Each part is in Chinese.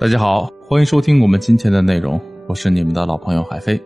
大家好，欢迎收听我们今天的内容，我是你们的老朋友海飞。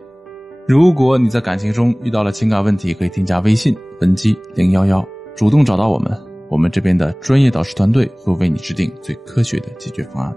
如果你在感情中遇到了情感问题，可以添加微信文姬零幺幺，主动找到我们，我们这边的专业导师团队会为你制定最科学的解决方案。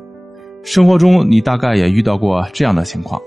生活中你大概也遇到过这样的情况，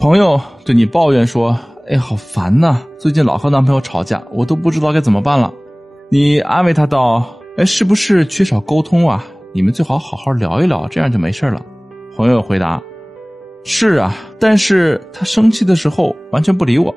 朋友对你抱怨说：“哎，好烦呐，最近老和男朋友吵架，我都不知道该怎么办了。”你安慰他道：“哎，是不是缺少沟通啊？”你们最好好好聊一聊，这样就没事了。朋友回答：“是啊，但是他生气的时候完全不理我。”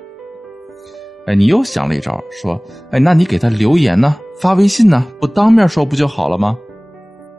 哎，你又想了一招，说：“哎，那你给他留言呢，发微信呢，不当面说不就好了吗？”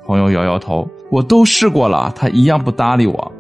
朋友摇摇头：“我都试过了，他一样不搭理我。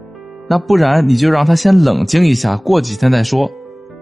那不然你就让他先冷静一下，过几天再说。”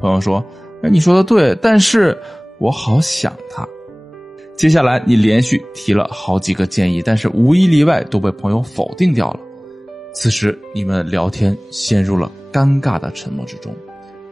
朋友说：“哎，你说的对，但是我好想他。”接下来，你连续提了好几个建议，但是无一例外都被朋友否定掉了。此时，你们聊天陷入了尴尬的沉默之中。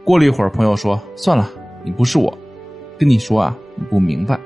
过了一会儿，朋友说：“算了，你不是我，跟你说啊，你不明白。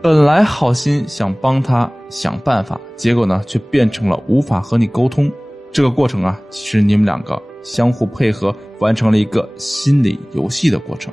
本来好心想帮他想办法，结果呢，却变成了无法和你沟通。这个过程啊，其实你们两个相互配合，完成了一个心理游戏的过程。”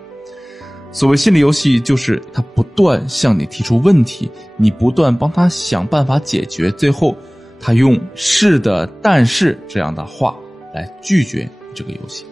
所谓心理游戏，就是他不断向你提出问题，你不断帮他想办法解决，最后他用“是的，但是”这样的话来拒绝这个游戏。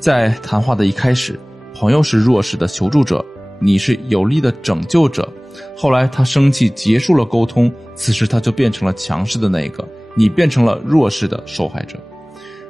在谈话的一开始，朋友是弱势的求助者，你是有力的拯救者。后来他生气结束了沟通，此时他就变成了强势的那一个，你变成了弱势的受害者。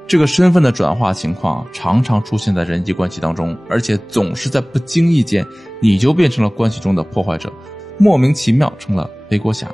这个身份的转化情况常常出现在人际关系当中，而且总是在不经意间，你就变成了关系中的破坏者，莫名其妙成了背锅侠。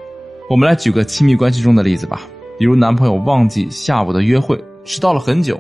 我们来举个亲密关系中的例子吧，比如男朋友忘记下午的约会，迟到了很久，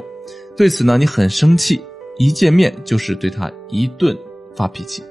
对此呢你很生气，一见面就是对他一顿发脾气。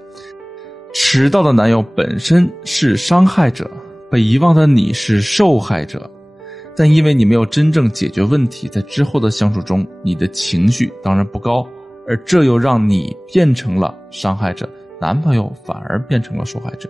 迟到的男友本身是伤害者，被遗忘的你是受害者。但因为你没有真正解决问题，在之后的相处中，你的情绪当然不高，而这又让你变成了伤害者，男朋友反而变成了受害者，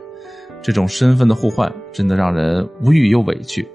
这种身份的互换真的让人无语又委屈。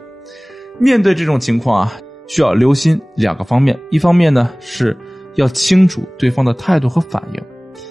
面对这种情况啊，需要留心两个方面，一方面呢是要清楚对方的态度和反应，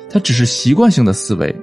他只是习惯性的思维，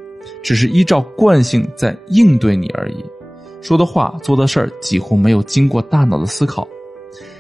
只是依照惯性在应对你而已。说的话、做的事儿几乎没有经过大脑的思考，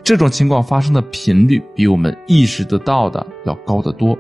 这种情况发生的频率比我们意识得到的要高得多。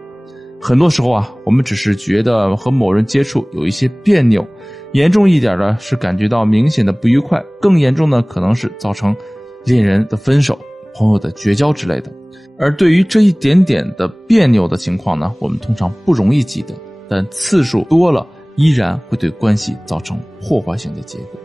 很多时候啊，我们只是觉得和某人接触有一些别扭，严重一点的是感觉到明显的不愉快，更严重的可能是造成恋人的分手、朋友的绝交之类的。而对于这一点点的别扭的情况呢，我们通常不容易记得，但次数多了，依然会对关系造成破坏性的结果。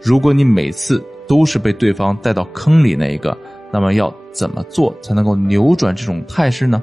如果你每次都是被对方带到坑里那一个，那么要怎么做才能够扭转这种态势呢？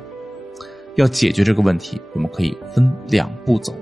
要解决这个问题，我们可以分两步走。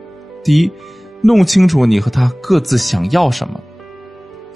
第一，弄清楚你和他各自想要什么。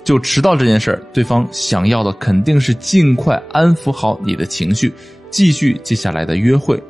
就迟到这件事儿，对方想要的肯定是尽快安抚好你的情绪，继续接下来的约会。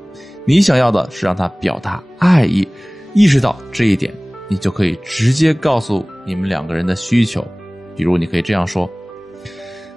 你想要的是让他表达爱意，意识到这一点，你就可以直接告诉你们两个人的需求。比如，你可以这样说：“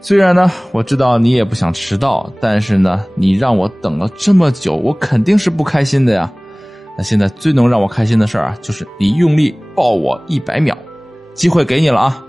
虽然呢，我知道你也不想迟到，但是呢，你让我等了这么久，我肯定是不开心的呀。那现在最能让我开心的事儿啊，就是你用力抱我一百秒，机会给你了啊！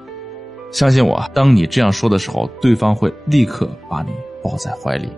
相信我，当你这样说的时候，对方会立刻把你抱在怀里，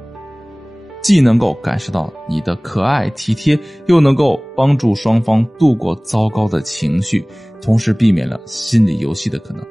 既能够感受到你的可爱体贴，又能够帮助双方度过糟糕的情绪，同时避免了心理游戏的可能。”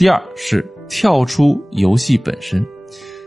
第二是跳出游戏本身，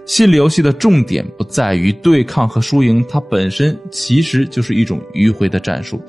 心理游戏的重点不在于对抗和输赢，它本身其实就是一种迂回的战术，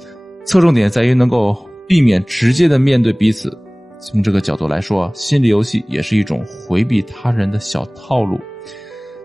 侧重点在于能够避免直接的面对彼此。从这个角度来说，心理游戏也是一种回避他人的小套路。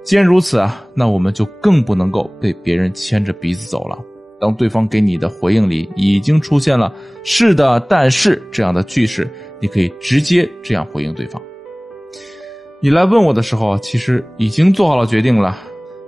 既然如此啊，那我们就更不能够被别人牵着鼻子走了。当对方给你的回应里已经出现了“是的，但是”这样的句式。你可以直接这样回应对方。你来问我的时候，其实已经做好了决定了。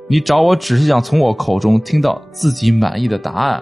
你找我只是想从我口中听到自己满意的答案。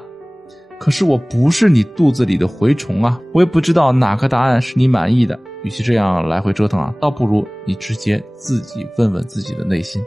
可是我不是你肚子里的蛔虫啊，我也不知道哪个答案是你满意的。与其这样来回折腾啊，倒不如你直接自己问问自己的内心。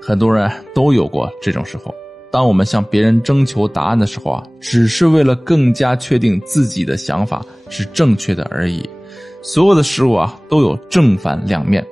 很多人都有过这种时候，当我们向别人征求答案的时候啊，只是为了更加确定自己的想法是正确的而已。所有的事物啊，都有正反两面。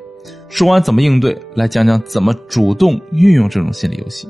说完怎么应对，来讲讲怎么主动运用这种心理游戏。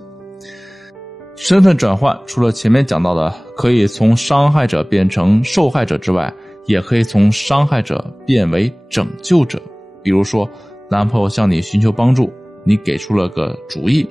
身份转换除了前面讲到的可以从伤害者变成受害者之外，也可以从伤害者变为拯救者。比如说，男朋友向你寻求帮助，你给出了个主意，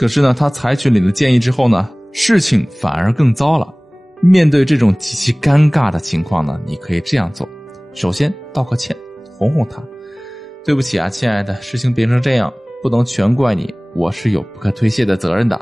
可是呢，他采取你的建议之后呢，事情反而更糟了。面对这种极其尴尬的情况呢，你可以这样做：首先道个歉，哄哄他。对不起啊，亲爱的，事情变成这样，不能全怪你，我是有不可推卸的责任的。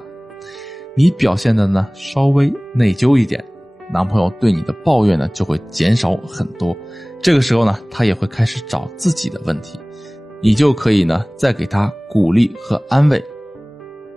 你表现的呢稍微内疚一点，男朋友对你的抱怨呢就会减少很多。这个时候呢，他也会开始找自己的问题，你就可以呢再给他鼓励和安慰。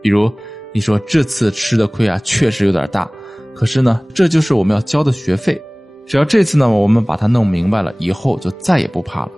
比如你说这次吃的亏啊确实有点大，可是呢这就是我们要交的学费，只要这次呢我们把它弄明白了，以后就再也不怕了。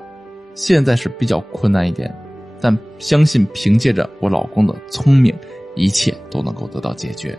现在是比较困难一点，但相信凭借着我老公的聪明，一切都能够得到解决。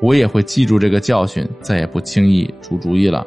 我也会记住这个教训，再也不轻易出主意了。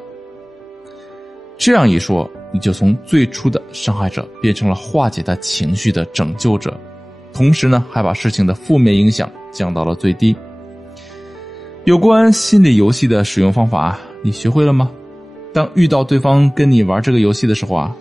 这样一说，你就从最初的伤害者变成了化解他情绪的拯救者，同时呢，还把事情的负面影响降到了最低。有关心理游戏的使用方法，你学会了吗？当遇到对方跟你玩这个游戏的时候啊。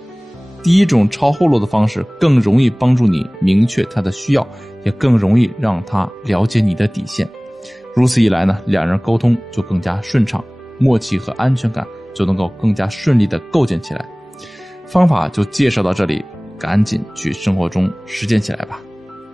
第一种抄后路的方式更容易帮助你明确他的需要，也更容易让他了解你的底线。如此一来呢，两人沟通就更加顺畅，默契和安全感就能够更加顺利的构建起来。方法就介绍到这里，赶紧去生活中实践起来吧。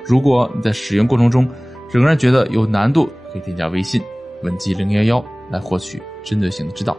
如果你在使用过程中仍然觉得有难度，可以添加微信文姬零幺幺来获取针对性的指导。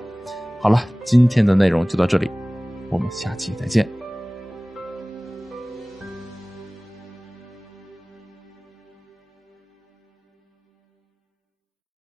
好了，今天的内容就到这里，我们下期再见。